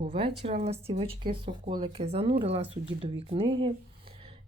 Увечора ластівочки, соколики, занурилась у дідові книги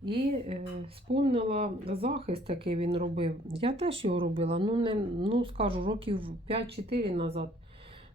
і е, сповнила захист, який він робив. Я теж його робила, ну, не, ну скажу, років 5-4 назад.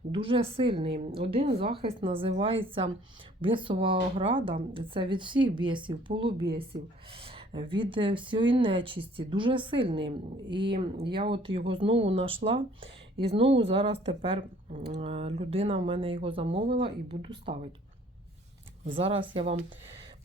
Дуже сильний. Один захист називається Бісова ограда. Це від всіх бісів, полубісів, від е, всієї нечисті. Дуже сильний. І я от його знову знайшла. І знову зараз тепер е, людина в мене його замовила і буду ставити. Зараз я вам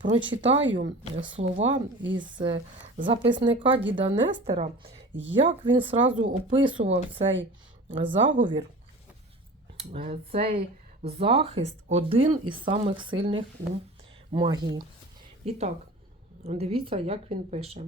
прочитаю слова із е, записника діда Нестера, як він сразу описував цей заговір, е, цей захист один із самих сильних у магії. І так, дивіться, як він пише: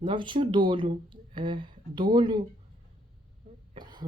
навчу долю, е, долю.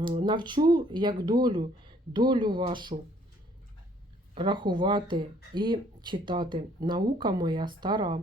Навчу, як долю, долю вашу рахувати і читати. Наука моя стара.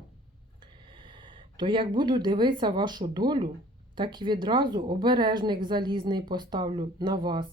То як буду дивитися вашу долю, так і відразу обережник залізний поставлю на вас.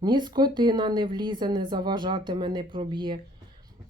Ні скотина не влізе, не заважатиме, не проб'є.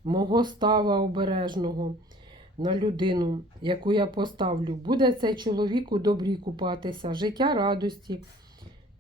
Мого става обережного на людину, яку я поставлю, буде цей чоловік у добрі купатися, життя радості.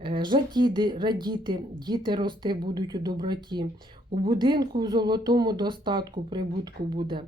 Е, Жаті радіти, діти рости будуть у доброті. У будинку в золотому достатку прибутку буде.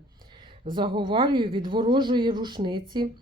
Заговарюю від ворожої рушниці,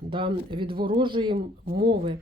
да, від ворожої мови.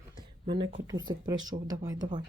У мене котусик прийшов, давай, давай.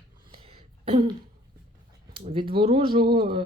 Від, ворожого,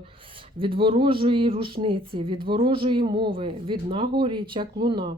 від ворожої рушниці, від ворожої мови, від нагорі чаклуна.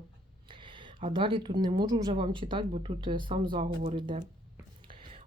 А далі тут не можу вже вам читати, бо тут е, сам заговор іде.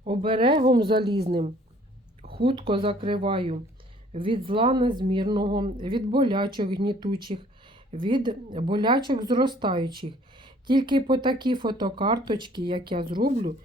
Оберегом залізним хутко закриваю від зла незмірного, від болячок гнітучих, від болячок зростаючих. Тільки по такій фотокарточці, як я зроблю,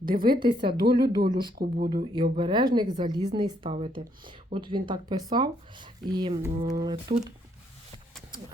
дивитися долю долюшку буду і обережник залізний ставити. От він так писав, і тут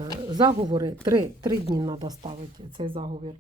е, заговори три, три дні треба ставити цей заговір.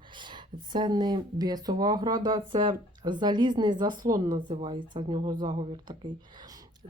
Це не бісова ограда, це залізний заслон називається в нього заговір такий.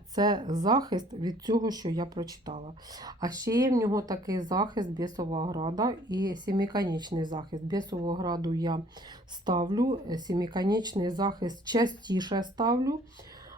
Це захист від цього, що я прочитала. А ще є в нього такий захист бісова ограда і сіміконічний захист. Бісову ограду я ставлю, сіміконічний захист частіше ставлю.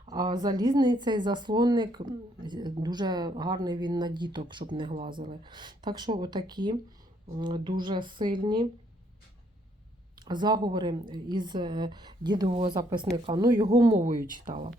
А залізний цей заслонник дуже гарний він на діток, щоб не глазили. Так що отакі дуже сильні заговори із е, дідового записника. Ну, його мовою читала.